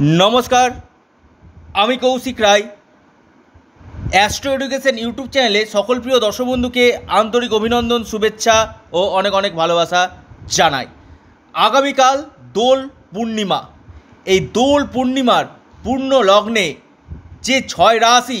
নমস্কার, আমি Koushik Roy. Astro education YouTube চ্যানেলে সকল প্রিয় দর্শক বন্ধুকে আন্তরিক অভিনন্দন, শুভেচ্ছা ও অনেক অনেক ভালোবাসা জানাই। আগামীকাল দোল পূর্ণিমা। এই দোল পূর্ণিমার পূর্ণ লগ্নে যে ছয় রাশি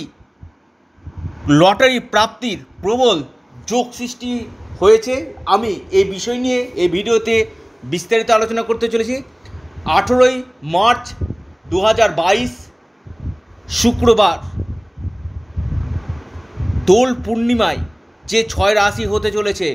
লটারি প্রাপ্তির প্রবল যোগ সৃষ্টি হয়েছে, আমি এই বিষয় নিয়ে এই ভিডিওতে বিস্তারিত আলোচনা করতে চলেছি। আঠেরোই মার্চ দু হাজার বাইশ শুক্রবার দোল পূর্ণিমায় যে ছয় রাশি হতে চলেছে,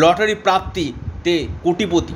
লটারি প্রাপ্তিতে কোটিপতি।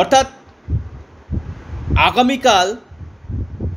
অর্থাৎ আগামীকাল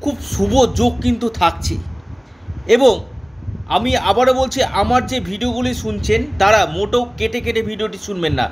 খুব শুভ যোগ কিন্তু থাকছে। এবং আমি আবারও বলছি, আমার যে ভিডিওগুলি শুনছেন, তারা মোটেও কেটে কেটে ভিডিওটি শুনবেন না।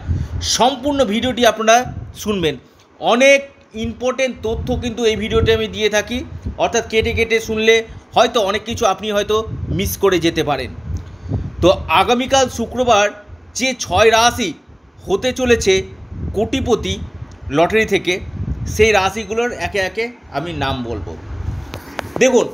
সম্পূর্ণ ভিডিওটি আপনারা শুনবেন। অনেক ইম্পর্টেন্ট তথ্য কিন্তু এই ভিডিওতে আমি দিয়ে থাকি। অর্থাৎ কেটে কেটে শুনলে হয়তো অনেক কিছু আপনি হয়তো মিস করে যেতে পারেন। তো আগামীকাল শুক্রবার যে ছয় রাশি হতে চলেছে কোটিপতি লটারি থেকে, সেই রাশিগুলোর একে একে আমি নাম বলব। দেখুন,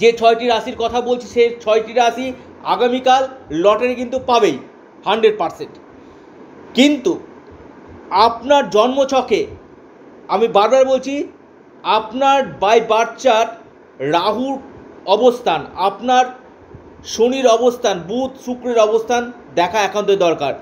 যে ছয়টি রাশির কথা বলছি, সেই ছয়টি রাশি আগামীকাল লটারি কিন্তু পাবেই হান্ড্রেড পারসেন্ট কিন্তু আপনার জন্মছকে আমি বারবার বলছি, আপনার বাই বার্থ চার্ট রাহুর অবস্থান, আপনার শনির অবস্থান, বুধ শুক্রের অবস্থান দেখা একান্তই দরকার।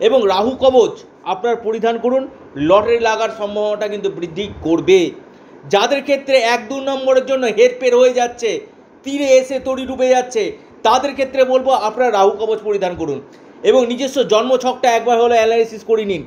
এবং রাহু কবচ আপনার পরিধান করুন, লটারি লাগার সম্ভাবনাটা কিন্তু বৃদ্ধি করবে। যাদের ক্ষেত্রে এক দু নম্বরের জন্য হেরফের হয়ে যাচ্ছে, তীরে এসে তড়ি ডুবে যাচ্ছে, তাদের ক্ষেত্রে বলব আপনারা রাহু কবচ পরিধান করুন। এবং নিজস্ব জন্মছকটা একবার হলো অ্যানালিসিস করে নিন।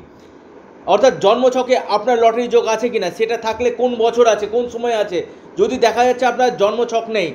অর্থাৎ জন্মছকে আপনার লটারি যোগ আছে কি না সেটা থাকলে কোন বছর আছে, কোন সময় আছে? যদি দেখা যাচ্ছে আপনার জন্মছক নেই,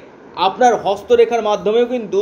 আপনার হস্তরেখার মাধ্যমেও কিন্তু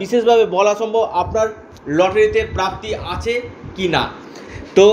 বিশেষভাবে বলা সম্ভব আপনার লটারিতে প্রাপ্তি আছে কি না তো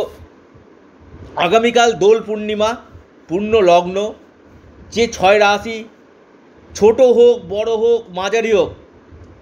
আগামীকাল দোল পূর্ণিমা, পূর্ণ লগ্ন, যে ছয় রাশি, ছোট হোক, বড় হোক, মাঝারি হোক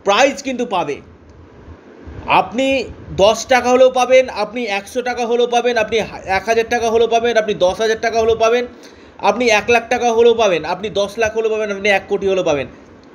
প্রাইজ কিন্তু পাবে। আপনি দশ টাকা হলেও পাবেন, আপনি একশো টাকা হলেও পাবেন, আপনি এক হাজার টাকা হলেও পাবেন, আপনি দশ হাজার টাকা হলেও পাবেন, আপনি এক লাখ টাকা হলেও পাবেন, আপনি দশ লাখ হলেও পাবেন, আপনি এক কোটি হলেও পাবেন।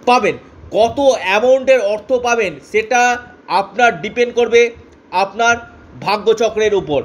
পাবেন। কত অ্যামাউন্টের অর্থ পাবেন সেটা আপনার ডিপেন্ড করবে আপনার ভাগ্যচক্রের উপর।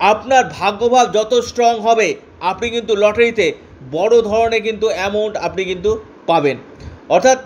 আপনার ভাগ্যভাব যত স্ট্রং হবে, আপনি কিন্তু লটারিতে বড় ধরনের কিন্তু অ্যামাউন্ট আপনি কিন্তু পাবেন। অর্থাৎ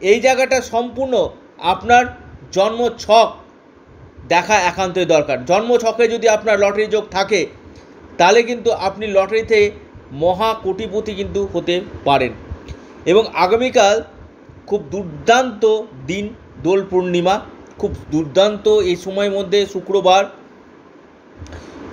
এই জায়গাটা সম্পূর্ণ আপনার জন্ম ছক দেখা একান্তই দরকার। জন্ম ছকে যদি আপনার লটারি যোগ থাকে, তাহলে কিন্তু আপনি লটারিতে মহা কোটিপতি কিন্তু হতে পারেন। এবং আগামীকাল খুব দুর্দান্ত দিন, দোল পূর্ণিমা। খুব দুর্দান্ত এই সময়ের মধ্যে শুক্রবার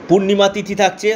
পূর্ণিমা তিথি থাকছে।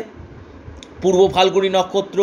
পূর্ব ফাল্গুনী নক্ষত্র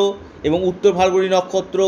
এবং উত্তর ফাল্গুনী নক্ষত্র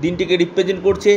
দিনটিকে রিপ্রেজেন্ট করছে।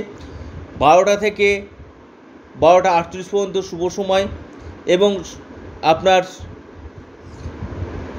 বারোটা থেকে বারোটা আটত্রিশ পর্যন্ত শুভ সময় এবং আপনার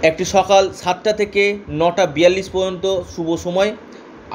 একটি সকাল সাতটা থেকে নটা বিয়াল্লিশ পর্যন্ত শুভ সময়।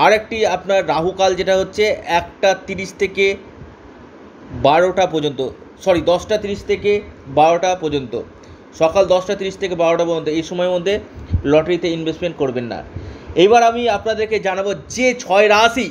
আর একটি আপনার রাহুকাল যেটা হচ্ছে একটা তিরিশ থেকে বারোটা পর্যন্ত সরি দশটা তিরিশ থেকে বারোটা পর্যন্ত। সকাল দশটা তিরিশ থেকে বারোটা পর্যন্ত, এই সময়ের মধ্যে লটারিতে ইনভেস্টমেন্ট করবেন না। এবার আমি আপনাদেরকে জানাব যে ছয় রাশি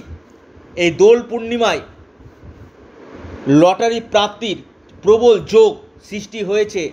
এই দোল পূর্ণিমায় লটারি প্রাপ্তির প্রবল যোগ সৃষ্টি হয়েছে।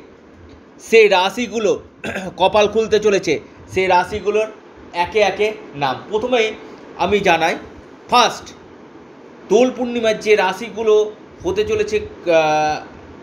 সেই রাশিগুলো কপাল খুলতে চলেছে। সেই রাশিগুলোর একে একে নাম। প্রথমেই আমি জানাই ফার্স্ট দোল পূর্ণিমার যে রাশিগুলো হতে চলেছে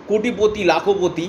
কোটিপতি, লাখপতি,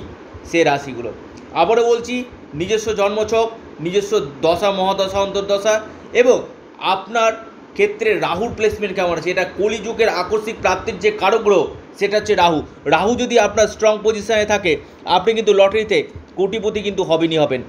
সে রাশিগুলো। আবারও বলছি, নিজস্ব জন্মছক, নিজস্ব দশা, মহাদশা, অন্তর্দশা এবং আপনার ক্ষেত্রে রাহুর প্লেসমেন্ট কেমন আছে? এটা কলিযুগের আকস্মিক প্রাপ্তির যে কারগ্রহ, সেটা হচ্ছে রাহু। রাহু যদি আপনার স্ট্রং পজিশনে থাকে, আপনি কিন্তু লটারিতে কোটিপতি কিন্তু হবেনই হবেন।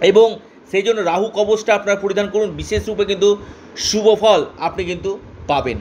এবং সেই জন্য রাহু কবচটা আপনার পরিধান করুন, বিশেষ রূপে কিন্তু শুভ ফল আপনি কিন্তু পাবেন।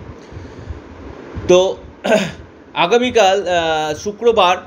তো আগামীকাল শুক্রবার,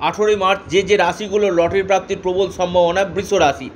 আঠেরোই মার্চ, যে যে রাশিগুলো লটারি প্রাপ্তির প্রবল সম্ভাবনা, বৃষ রাশি।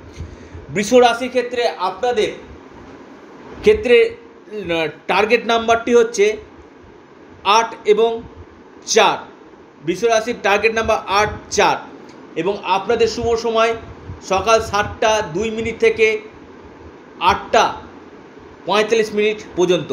বৃষ রাশির ক্ষেত্রে আপনাদের ক্ষেত্রে টার্গেট নাম্বারটি হচ্ছে আট এবং চার। বৃষ রাশির টার্গেট নাম্বার আট, চার। এবং আপনাদের শুভ সময় সকাল সাতটা দুই মিনিট থেকে আটটা পঁয়তাল্লিশ মিনিট পর্যন্ত।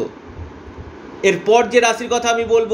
এরপর যে রাশির কথা আমি বলব,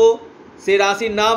সে রাশির নাম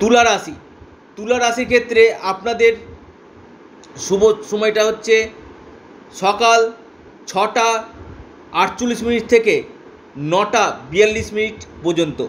তুলা রাশি। তুলা রাশির ক্ষেত্রে আপনাদের শুভ সময়টা হচ্ছে সকাল ছটা আটচল্লিশ মিনিট থেকে নটা বিয়াল্লিশ মিনিট পর্যন্ত।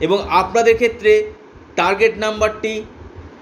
এবং আপনাদের ক্ষেত্রে টার্গেট নাম্বারটি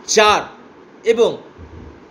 চার এবং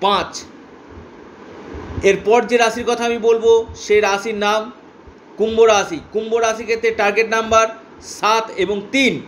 পাঁচ। এরপর যে রাশির কথা আমি বলব সেই রাশির নাম কুম্ভ রাশি। কুম্ভ রাশির ক্ষেত্রে টার্গেট নাম্বার সাত এবং তিন।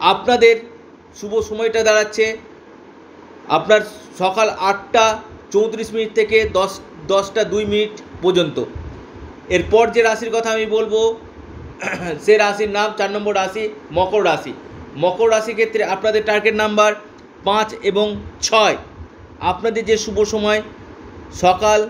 আপনাদের শুভ সময়টা দাঁড়াচ্ছে। আপনার সকাল আটটা চৌত্রিশ মিনিট থেকে দশ, দশটা দুই মিনিট পর্যন্ত। এরপর যে রাশির কথা আমি বলব, সে রাশির নাম চার নম্বর রাশি মকর রাশি। মকর রাশি ক্ষেত্রে আপনাদের টার্গেট নাম্বার পাঁচ এবং ছয়। আপনাদের যে শুভ সময়, সকাল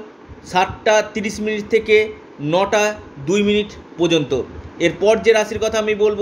সাতটা তিরিশ মিনিট থেকে নটা দুই মিনিট পর্যন্ত। এরপর যে রাশির কথা আমি বলব,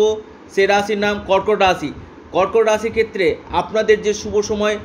সে রাশির নাম কর্কট রাশি। কর্কট রাশির ক্ষেত্রে আপনাদের যে শুভ সময়,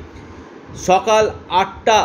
সকাল আটটা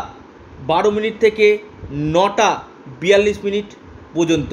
বারো মিনিট থেকে নটা বিয়াল্লিশ মিনিট পর্যন্ত।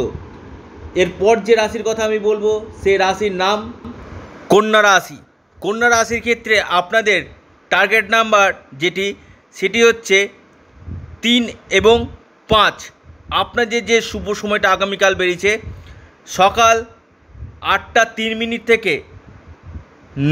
এরপর যে রাশির কথা আমি বলব, সে রাশির নাম কন্যা রাশি। কন্যা রাশির ক্ষেত্রে আপনাদের টার্গেট নাম্বার যেটি, সেটি হচ্ছে তিন এবং পাঁচ। আপনাদের যে শুভ সময়টা আগামীকাল বেরিয়েছে, সকাল আটটা তিন মিনিট থেকে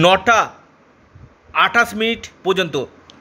নটা আঠাশ মিনিট পর্যন্ত।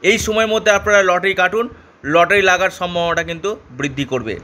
এই সময়ের মধ্যে আপনারা লটারি কাটুন, লটারি লাগার সম্ভাবনাটা কিন্তু বৃদ্ধি করবে।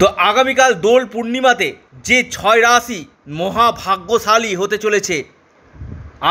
তো আগামীকাল দোল পূর্ণিমাতে যে ছয় রাশি মহাভাগ্যশালী হতে চলেছে,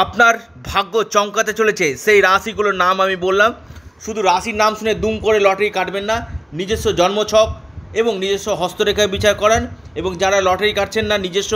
আপনার ভাগ্য চমকাতে চলেছে, সেই রাশিগুলোর নাম আমি বললাম। শুধু রাশির নাম শুনে দুম করে লটারি কাটবেন না, নিজস্ব জন্মছক এবং নিজস্ব হস্তরেখায় বিচার করেন এবং যারা লটারি কাটছেন না, নিজস্ব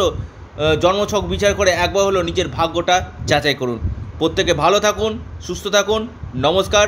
জন্মছক বিচার করে একবার হলো নিজের ভাগ্যটা যাচাই করুন। প্রত্যেকে ভালো থাকুন, সুস্থ থাকুন, নমস্কার,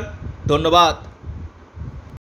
ধন্যবাদ।